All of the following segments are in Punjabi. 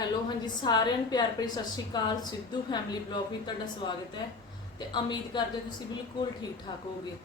ਹੈਲੋ, ਹਾਂਜੀ, ਸਾਰਿਆਂ ਨੂੰ ਪਿਆਰ ਭਰੀ ਸਤਿ ਸ਼੍ਰੀ ਅਕਾਲ। ਸਿੱਧੂ ਫੈਮਿਲੀ ਬਲੌਗ ਵਿੱਚ ਤੁਹਾਡਾ ਸਵਾਗਤ ਹੈ ਤੇ ਉਮੀਦ ਕਰਦੇ ਹਾਂ ਤੁਸੀਂ ਬਿਲਕੁਲ ਠੀਕ ਠਾਕ ਹੋਗੇ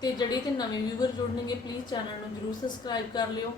ਤੇ ਜਿਹੜੇ ਤੇ ਨਵੇਂ ਵਿਊਵਰ ਜੁੜਨਗੇ ਪਲੀਜ਼ ਚੈਨਲ ਨੂੰ ਜਰੂਰ ਸਬਸਕ੍ਰਾਈਬ ਕਰ ਲਿਓ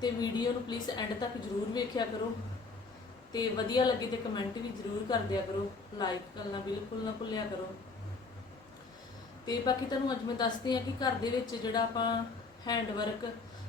ਤੇ ਵੀਡੀਓ ਨੂੰ ਪਲੀਜ਼ ਐਂਡ ਤੱਕ ਜਰੂਰ ਵੇਖਿਆ ਕਰੋ ਤੇ ਵਧੀਆ ਲੱਗੇ ਤੇ ਕਮੈਂਟ ਵੀ ਜਰੂਰ ਕਰ ਦਿਆ ਕਰੋ ਲਾਈਕ ਕਰਨਾ ਬਿਲਕੁਲ ਨਾ ਭੁੱਲਿਆ ਕਰੋ। ਤੇ ਬਾਕੀ ਤੁਹਾਨੂੰ ਅੱਜ ਮੈਂ ਦੱਸਦੀ ਹਾਂ ਕਿ ਘਰ ਦੇ ਵਿੱਚ ਜਿਹੜਾ ਆਪਾਂ ਹੈਂਡ ਵਰਕ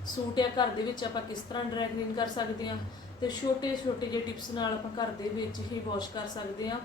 ਸੂਟ ਆ ਘਰ ਦੇ ਵਿੱਚ ਆਪਾਂ ਕਿਸ ਤਰ੍ਹਾਂ ਡਰਾਈ ਕਲੀਨ ਕਰ ਸਕਦੇ ਹਾਂ ਤੇ ਛੋਟੇ ਛੋਟੇ ਜਿਹੇ ਟਿਪਸ ਨਾਲ ਆਪਾਂ ਘਰ ਦੇ ਵਿੱਚ ਹੀ ਵਾਸ਼ ਕਰ ਸਕਦੇ ਹਾਂ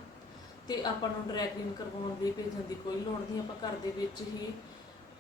ਤੇ ਆਪਾਂ ਨੂੰ ਡਰਾਈ ਕਲੀਨ ਕਰਵਾਉਣ ਦੀ ਭੇਜਣ ਦੀ ਕੋਈ ਲੋੜ ਨਹੀਂ, ਆਪਾਂ ਘਰ ਦੇ ਵਿੱਚ ਹੀ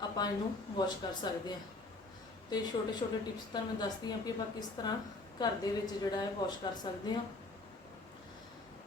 ਆਪਾਂ ਇਹਨੂੰ ਵਾਸ਼ ਕਰ ਸਕਦੇ ਹਾਂ। ਤੇ ਛੋਟੇ ਛੋਟੇ ਟਿਪਸ ਤੁਹਾਨੂੰ ਮੈਂ ਦੱਸਦੀ ਹਾਂ ਕਿ ਆਪਾਂ ਕਿਸ ਤਰ੍ਹਾਂ ਘਰ ਦੇ ਵਿੱਚ ਜਿਹੜਾ ਹੈ ਵਾਸ਼ ਕਰ ਸਕਦੇ ਹਾਂ।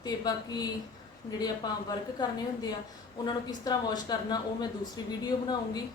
ਤੇ ਬਾਕੀ ਜਿਹੜੇ ਆਪਾਂ ਵਰਕ ਕਰਨੇ ਹੁੰਦੇ ਆ, ਉਹਨਾਂ ਨੂੰ ਕਿਸ ਤਰ੍ਹਾਂ ਵਾਸ਼ ਕਰਨਾ ਉਹ ਮੈਂ ਦੂਸਰੀ ਵੀਡੀਓ ਬਣਾਉਂਗੀ।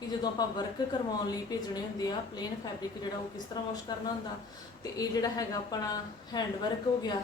ਕਿ ਜਦੋਂ ਆਪਾਂ ਵਰਕ ਕਰਵਾਉਣ ਲਈ ਭੇਜਣੇ ਹੁੰਦੇ ਆ ਪਲੇਨ ਫੈਬਰਿਕ ਜਿਹੜਾ ਉਹ ਕਿਸ ਤਰ੍ਹਾਂ ਵਾਸ਼ ਕਰਨਾ ਹੁੰਦਾ ਤੇ ਇਹ ਜਿਹੜਾ ਹੈਗਾ ਆਪਣਾ ਹੈਂਡ ਵਰਕ ਹੋ ਗਿਆ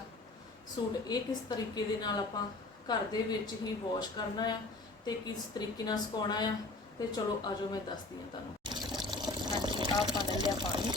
ਸੂਟ ਇਹ ਕਿਸ ਤਰੀਕੇ ਦੇ ਨਾਲ ਆਪਾਂ ਘਰ ਦੇ ਵਿੱਚ ਹੀ ਵਾਸ਼ ਕਰਨਾ ਆ ਤੇ ਕਿਸ ਤਰੀਕੇ ਨਾਲ ਸੁਕਾਉਣਾ ਆ ਤੇ ਚਲੋ ਆਜੋ ਮੈਂ ਦੱਸਦੀ ਹਾਂ ਤੁਹਾਨੂੰ। ਹਾਂਜੀ ਆਹ ਪਾ ਲਿਆ ਪਾਣੀ।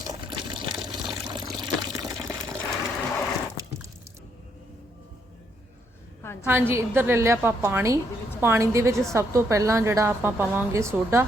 ਹਾਂਜੀ ਇੱਧਰ ਲੈ ਲਿਆ ਆਪਾਂ ਪਾਣੀ। ਪਾਣੀ ਦੇ ਵਿੱਚ ਸਭ ਤੋਂ ਪਹਿਲਾਂ ਜਿਹੜਾ ਆਪਾਂ ਪਾਵਾਂਗੇ ਸੋਡਾ।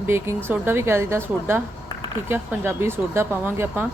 ਬੇਕਿੰਗ ਸੋਡਾ ਵੀ ਕਹਿ ਦਿੰਦਾ ਸੋਡਾ, ਠੀਕ ਹੈ ਪੰਜਾਬੀ ਸੋਡਾ ਪਾਵਾਂਗੇ ਆਪਾਂ।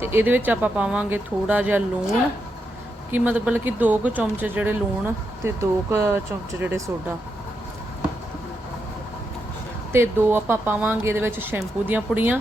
ਤੇ ਇਹਦੇ ਵਿੱਚ ਆਪਾਂ ਪਾਵਾਂਗੇ ਥੋੜਾ ਜਿਹਾ ਲੂਣ। ਕਿ ਮਤਲਬ ਕਿ 2 ਕੁ ਚਮਚ ਜਿਹੜੇ ਲੂਣ ਤੇ 2 ਕੁ ਚਮਚ ਜਿਹੜੇ ਸੋਡਾ। ਤੇ ਦੋ ਆਪਾਂ ਪਾਵਾਂਗੇ ਇਹਦੇ ਵਿੱਚ ਸ਼ੈਂਪੂ ਦੀਆਂ ਪੁੜੀਆਂ।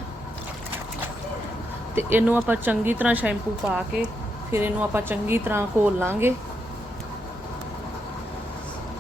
ਤੇ ਇਹਨੂੰ ਆਪਾਂ ਚੰਗੀ ਤਰ੍ਹਾਂ ਸ਼ੈਂਪੂ ਪਾ ਕੇ ਫਿਰ ਇਹਨੂੰ ਆਪਾਂ ਚੰਗੀ ਤਰ੍ਹਾਂ ਘੋਲ ਲਾਂਗੇ।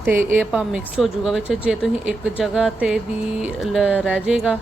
ਤੇ ਇਹ ਆਪਾਂ ਮਿਕਸ ਹੋ ਜਾਊਗਾ ਵਿੱਚ। ਜੇ ਤੁਸੀਂ ਇੱਕ ਜਗ੍ਹਾ ਤੇ ਵੀ ਲ- ਰਹਿ ਜਾਏਗਾ,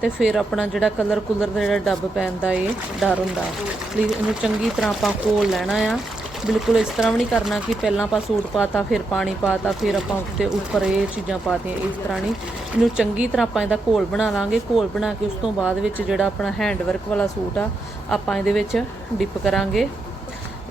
ਤੇ ਫਿਰ ਆਪਣਾ ਜਿਹੜਾ ਕਲਰ ਕੁਲਰ ਦਾ ਜਿਹੜਾ ਡੱਬ ਪੈਂਦਾ ਇਹ ਡਰ ਹੁੰਦਾ। ਪਲੀਜ਼ ਇਹਨੂੰ ਚੰਗੀ ਤਰ੍ਹਾਂ ਆਪਾਂ ਘੋਲ ਲੈਣਾ ਆ। ਬਿਲਕੁਲ ਇਸ ਤਰ੍ਹਾਂ ਵੀ ਨਹੀਂ ਕਰਨਾ ਕਿ ਪਹਿਲਾਂ ਆਪਾਂ ਸੂਟ ਪਾਤਾ, ਫਿਰ ਪਾਣੀ ਪਾਤਾ, ਫਿਰ ਆਪਾਂ ਉੱਤੇ ਉੱਪਰ ਇਹ ਚੀਜ਼ਾਂ ਪਾਤੀਆਂ, ਇਸ ਤਰ੍ਹਾਂ ਨਹੀਂ। ਇਹਨੂੰ ਚੰਗੀ ਤਰ੍ਹਾਂ ਆਪਾਂ ਇਹਦਾ ਘੋਲ ਬਣਾ ਲਾਂਗੇ। ਘੋਲ ਬਣਾ ਕੇ ਉਸ ਤੋਂ ਬਾਅਦ ਵਿੱਚ ਜਿਹੜਾ ਆਪਣਾ ਹੈਂਡ ਵਰਕ ਵਾਲਾ ਸੂਟ ਆ, ਆਪਾਂ ਇਹਦੇ ਵਿੱਚ ਡਿਪ ਕਰਾਂਗੇ।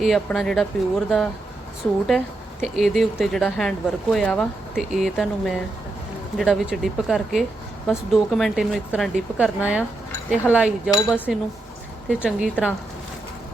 ਇਹ ਆਪਣਾ ਜਿਹੜਾ ਪਿਓਰ ਦਾ ਸੂਟ ਹੈ। ਤੇ ਇਹਦੇ ਉੱਤੇ ਜਿਹੜਾ ਹੈਂਡ ਵਰਕ ਹੋਇਆ ਵਾ ਤੇ ਇਹ ਤੁਹਾਨੂੰ ਮੈਂ ਜਿਹੜਾ ਵਿੱਚ ਡਿਪ ਕਰਕੇ ਬਸ 2 ਮਿੰਟ ਇਹਨੂੰ ਇਸ ਤਰ੍ਹਾਂ ਡਿਪ ਕਰਨਾ ਆ ਤੇ ਹਲਾਈ ਜਾਓ ਬਸ ਇਹਨੂੰ ਤੇ ਚੰਗੀ ਤਰ੍ਹਾਂ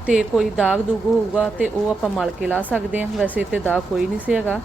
ਤੇ ਕੋਈ ਦਾਗ ਦੁਗ ਹੋਊਗਾ ਤੇ ਉਹ ਆਪਾਂ ਮਲ ਕੇ ਲਾ ਸਕਦੇ ਹਾਂ। ਵੈਸੇ ਤੇ ਦਾਗ ਕੋਈ ਨਹੀਂ ਸੀ ਹੈਗਾ।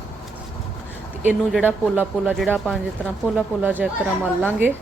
ਤੇ ਇਹਨੂੰ ਜਿਹੜਾ ਪੋਲਾ ਪੋਲਾ ਜਿਹੜਾ ਆਪਾਂ ਜਿਸ ਤਰ੍ਹਾਂ ਪੋਲਾ ਪੋਲਾ ਜਿਹਾ ਤਰ੍ਹਾਂ ਮਲ ਲਾਂਗੇ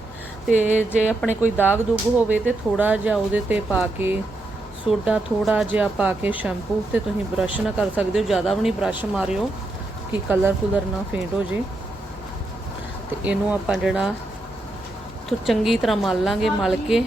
ਤੇ ਜੇ ਆਪਣੇ ਕੋਈ ਦਾਗ ਦੁਗ ਹੋਵੇ ਤੇ ਥੋੜਾ ਜਿਹਾ ਉਹਦੇ ਤੇ ਪਾ ਕੇ ਸੋਡਾ ਥੋੜਾ ਜਿਹਾ ਪਾ ਕੇ ਸ਼ੈਂਪੂ ਤੇ ਤੁਸੀਂ ਬ੍ਰਸ਼ ਨਾ ਕਰ ਸਕਦੇ ਹੋ। ਜ਼ਿਆਦਾ ਵੀ ਨਹੀਂ ਬ੍ਰਸ਼ ਮਾਰਿਓ ਕਿ ਕਲਰ ਕੁਲਰ ਨਾ ਫੇਂਟ ਹੋ ਜੇ। ਤੇ ਇਹਨੂੰ ਆਪਾਂ ਜਿਹੜਾ ਤੋਂ ਚੰਗੀ ਤਰ੍ਹਾਂ ਮਲ ਲਾਂਗੇ, ਮਲ ਕੇ।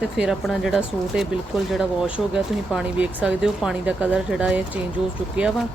ਤੇ ਫਿਰ ਆਪਣਾ ਜਿਹੜਾ ਸੂਟ ਹੈ, ਬਿਲਕੁਲ ਜਿਹੜਾ ਵਾਸ਼ ਹੋ ਗਿਆ, ਤੁਸੀਂ ਪਾਣੀ ਵੇਖ ਸਕਦੇ ਹੋ। ਪਾਣੀ ਦਾ ਕਲਰ ਜਿਹੜਾ ਇਹ ਚੇਂਜ ਹੋ ਚੁੱਕਿਆ ਵਾ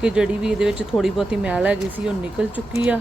ਕਿ ਜਿਹੜੀ ਵੀ ਇਹਦੇ ਵਿੱਚ ਥੋੜੀ ਬਹੁਤੀ ਮੈਲ ਹੈਗੀ ਸੀ, ਉਹ ਨਿਕਲ ਚੁੱਕੀ ਆ।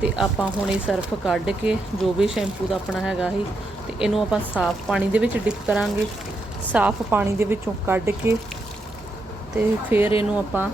ਤੇ ਆਪਾਂ ਹੁਣ ਇਹ ਸਰਫ ਕੱਢ ਕੇ ਜੋ ਵੀ ਸ਼ੈਂਪੂ ਦਾ ਆਪਣਾ ਹੈਗਾ ਸੀ, ਤੇ ਇਹਨੂੰ ਆਪਾਂ ਸਾਫ਼ ਪਾਣੀ ਦੇ ਵਿੱਚ ਡਿਪ ਕਰਾਂਗੇ। ਸਾਫ਼ ਪਾਣੀ ਦੇ ਵਿੱਚੋਂ ਕੱਢ ਕੇ ਤੇ ਫਿਰ ਇਹਨੂੰ ਆਪਾਂ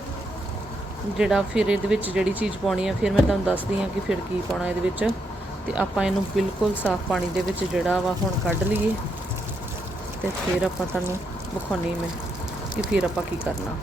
ਜਿਹੜਾ ਫਿਰ ਇਹਦੇ ਵਿੱਚ ਜਿਹੜੀ ਚੀਜ਼ ਪਾਉਣੀ ਆ, ਫਿਰ ਮੈਂ ਤੁਹਾਨੂੰ ਦੱਸਦੀ ਆ ਕਿ ਫਿਰ ਕੀ ਪਾਉਣਾ ਇਹਦੇ ਵਿੱਚ ਤੇ ਆਪਾਂ ਇਹਨੂੰ ਬਿਲਕੁਲ ਸਾਫ਼ ਪਾਣੀ ਦੇ ਵਿੱਚ ਜਿਹੜਾ ਵਾ ਹੁਣ ਕੱਢ ਲਈਏ ਤੇ ਫਿਰ ਆਪਾਂ ਤੁਹਾਨੂੰ ਵਿਖਾਉਣੀ ਮੈਂ ਕਿ ਫਿਰ ਆਪਾਂ ਕੀ ਕਰਨਾ।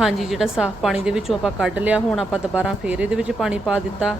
ਹਾਂਜੀ, ਜਿਹੜਾ ਸਾਫ਼ ਪਾਣੀ ਦੇ ਵਿੱਚੋਂ ਆਪਾਂ ਕੱਢ ਲਿਆ, ਹੁਣ ਆਪਾਂ ਦੁਬਾਰਾ ਫੇਰ ਇਹਦੇ ਵਿੱਚ ਪਾਣੀ ਪਾ ਦਿੱਤਾ।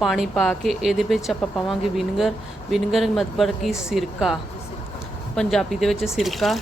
ਪਾਣੀ ਪਾ ਕੇ ਇਹਦੇ ਵਿੱਚ ਆਪਾਂ ਪਾਵਾਂਗੇ ਵਿਨੇਗਰ। ਵਿਨੇਗਰ ਮਤਲਬ ਕਿ ਸਿਰਕਾ। ਪੰਜਾਬੀ ਦੇ ਵਿੱਚ ਸਿਰਕਾ।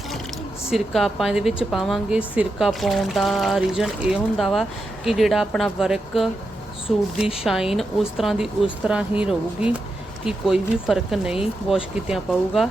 ਸਿਰਕਾ ਆਪਾਂ ਇਹਦੇ ਵਿੱਚ ਪਾਵਾਂਗੇ। ਸਿਰਕਾ ਪਾਉਣ ਦਾ ਰੀਜ਼ਨ ਇਹ ਹੁੰਦਾ ਵਾ ਕਿ ਜਿਹੜਾ ਆਪਣਾ ਵਰਕ, ਸੂਟ ਦੀ ਸ਼ਾਈਨ ਉਸ ਤਰ੍ਹਾਂ ਦੀ ਉਸ ਤਰ੍ਹਾਂ ਹੀ ਰਹੂਗੀ ਕਿ ਕੋਈ ਵੀ ਫ਼ਰਕ ਨਹੀਂ ਵਾਸ਼ ਕੀਤਿਆਂ ਪਾਊਗਾ।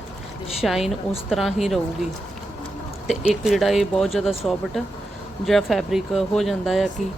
ਸ਼ਾਈਨ ਉਸ ਤਰ੍ਹਾਂ ਹੀ ਰਹੂਗੀ। ਤੇ ਇੱਕ ਜਿਹੜਾ ਇਹ ਬਹੁਤ ਜ਼ਿਆਦਾ ਸੌਫਟ ਜਿਹੜਾ ਫੈਬਰਿਕ ਹੋ ਜਾਂਦਾ ਹੈ ਕਿ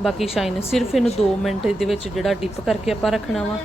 ਬਾਕੀ ਸ਼ਾਈਨ ਸਿਰਫ ਇਹਨੂੰ 2 ਮਿੰਟ ਦੇ ਵਿੱਚ ਜਿਹੜਾ ਡਿਪ ਕਰਕੇ ਆਪਾਂ ਰੱਖਣਾ ਵਾ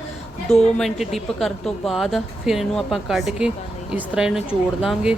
2 ਮਿੰਟ ਡਿਪ ਕਰਨ ਤੋਂ ਬਾਅਦ ਫਿਰ ਇਹਨੂੰ ਆਪਾਂ ਕੱਢ ਕੇ ਇਸ ਤਰ੍ਹਾਂ ਇਹਨੂੰ ਚੋੜ ਲਾਂਗੇ।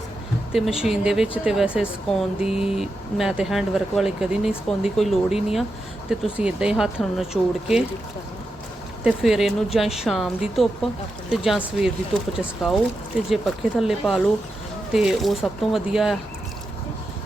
ਤੇ ਮਸ਼ੀਨ ਦੇ ਵਿੱਚ ਤੇ ਵੈਸੇ ਸੁਕਾਉਣ ਦੀ ਮੈਂ ਤੇ ਹੈਂਡ ਵਰਕ ਵਾਲੀ ਕਦੀ ਨਹੀਂ ਸੁਕਾਉਂਦੀ ਕੋਈ ਲੋੜ ਹੀ ਨਹੀਂ ਆ। ਤੇ ਤੁਸੀਂ ਇਦਾਂ ਹੀ ਹੱਥ ਨਾਲ ਨਚੋੜ ਕੇ ਤੇ ਫਿਰ ਇਹਨੂੰ ਜਾਂ ਸ਼ਾਮ ਦੀ ਧੁੱਪ ਤੇ ਜਾਂ ਸਵੇਰ ਦੀ ਧੁੱਪ ਚ ਸੁਕਾਓ ਤੇ ਜੇ ਪੱਖੇ ਥੱਲੇ ਪਾ ਲਓ ਤੇ ਉਹ ਸਭ ਤੋਂ ਵਧੀਆ ਆ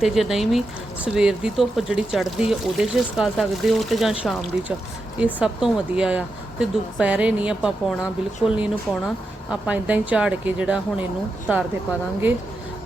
ਤੇ ਜੇ ਨਹੀਂ ਵੀ ਸਵੇਰ ਦੀ ਧੁੱਪ ਜਿਹੜੀ ਚੜ੍ਹਦੀ ਹੈ ਉਹਦੇ 'ਚ ਸੁਕਾ ਸਕਦੇ ਹੋ ਤੇ ਜਾਂ ਸ਼ਾਮ ਦੀ ਚ, ਇਹ ਸਭ ਤੋਂ ਵਧੀਆ ਆ। ਤੇ ਦੁਪਹਿਰੇ ਨਹੀਂ ਆਪਾਂ ਪਾਉਣਾ, ਬਿਲਕੁਲ ਨਹੀਂ ਇਹਨੂੰ ਪਾਉਣਾ। ਆਪਾਂ ਇਦਾਂ ਹੀ ਝਾੜ ਕੇ ਜਿਹੜਾ ਹੁਣ ਇਹਨੂੰ ਤਾਰ ਦੇ ਪਾ ਦਾਂਗੇ।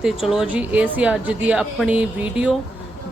ਤੇ ਚਲੋ ਜੀ, ਇਹ ਸੀ ਅੱਜ ਦੀ ਆਪਣੀ ਵੀਡੀਓ।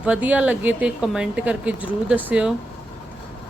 ਵਧੀਆ ਲੱਗੇ ਤੇ ਕਮੈਂਟ ਕਰਕੇ ਜਰੂਰ ਦੱਸਿਓ।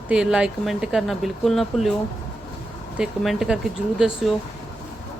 ਤੇ ਲਾਈਕ ਕਮੈਂਟ ਕਰਨਾ ਬਿਲਕੁਲ ਨਾ ਭੁੱਲਿਓ। ਤੇ ਕਮੈਂਟ ਕਰਕੇ ਜਰੂਰ ਦੱਸਿਓ।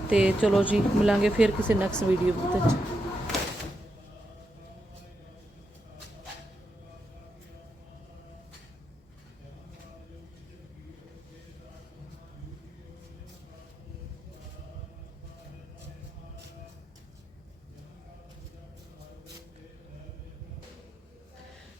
ਤੇ ਚਲੋ ਜੀ, ਮਿਲਾਂਗੇ ਫਿਰ ਕਿਸੇ ਨੈਕਸਟ ਵੀਡੀਓ ਵਿੱਚ।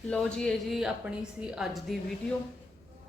ਲੋ ਜੀ, ਇਹ ਜੀ ਆਪਣੀ ਸੀ ਅੱਜ ਦੀ ਵੀਡੀਓ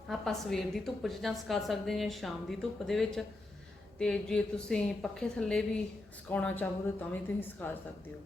ਆਪਾਂ ਸਵੇਰ ਦੀ ਧੁੱਪ 'ਚ ਜਾਂ ਸੁਕਾ ਸਕਦੇ ਹਾਂ ਜਾਂ ਸ਼ਾਮ ਦੀ ਧੁੱਪ ਦੇ ਵਿੱਚ। ਤੇ ਜੇ ਤੁਸੀਂ ਪੱਖੇ ਥੱਲੇ ਵੀ ਸੁਕਾਉਣਾ ਚਾਹੋ ਤਾਂ ਤਾਂ ਵੀ ਤੁਸੀਂ ਸੁਕਾ ਸਕਦੇ ਹੋ।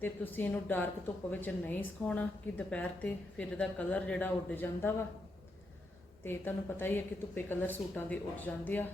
ਤੇ ਤੁਸੀਂ ਇਹਨੂੰ ਡਾਰਕ ਧੁੱਪ ਵਿੱਚ ਨਹੀਂ ਸੁਕਾਉਣਾ ਕਿ ਦੁਪਹਿਰ ਤੇ, ਫਿਰ ਇਹਦਾ ਕਲਰ ਜਿਹੜਾ ਉੱਡ ਜਾਂਦਾ ਵਾ। ਤੇ ਤੁਹਾਨੂੰ ਪਤਾ ਹੀ ਹੈ ਕਿ ਧੁੱਪੇ ਕਲਰ ਸੂਟਾਂ ਦੇ ਉੱਡ ਜਾਂਦੇ ਆ।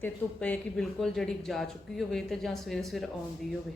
ਤੇ ਧੁੱਪੇ ਕਿ ਬਿਲਕੁਲ ਜਿਹੜੀ ਜਾ ਚੁੱਕੀ ਹੋਵੇ ਤੇ ਜਾਂ ਸਵੇਰੇ ਸਵੇਰ ਆਉਂਦੀ ਹੋਵੇ।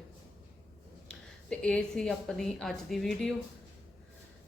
ਤੇ ਇਹ ਸੀ ਆਪਣੀ ਅੱਜ ਦੀ ਵੀਡੀਓ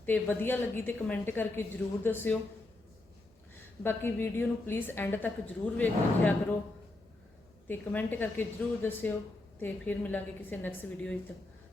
ਤੇ ਵਧੀਆ ਲੱਗੀ ਤੇ ਕਮੈਂਟ ਕਰਕੇ ਜਰੂਰ ਦੱਸਿਓ। ਬਾਕੀ ਵੀਡੀਓ ਨੂੰ ਪਲੀਜ਼ ਐਂਡ ਤੱਕ ਜਰੂਰ ਵੇਖ ਲਿਆ ਕਰੋ ਤੇ ਕਮੈਂਟ ਕਰਕੇ ਜਰੂਰ ਦੱਸਿਓ ਤੇ ਫਿਰ ਮਿਲਾਂਗੇ ਕਿਸੇ ਨੈਕਸਟ ਵੀਡੀਓ ਵਿੱਚ।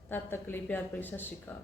ਤਦ ਤੱਕ ਲਈ ਪਿਆਰ ਭਰੀ ਸਤਿ ਸ਼੍ਰੀ ਅਕਾਲ।